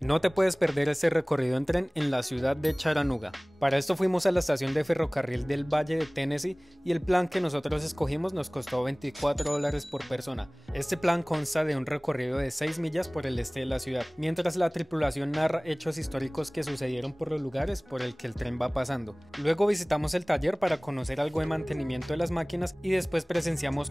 No te puedes perder este recorrido en tren en la ciudad de Chattanooga. Para esto fuimos a la estación de ferrocarril del Valle de Tennessee y el plan que nosotros escogimos nos costó 24 dólares por persona. Este plan consta de un recorrido de 6 millas por el este de la ciudad, mientras la tripulación narra hechos históricos que sucedieron por los lugares por el que el tren va pasando. Luego visitamos el taller para conocer algo de mantenimiento de las máquinas y después presenciamos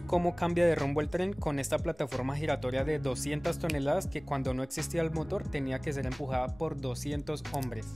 cómo cambia de rumbo el tren con esta plataforma giratoria de 200 toneladas que cuando no existía el motor tenía que ser empujada por 200 hombres.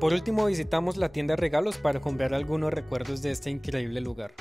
Por último visitamos la tienda de regalos para comprar algunos recuerdos de este increíble lugar.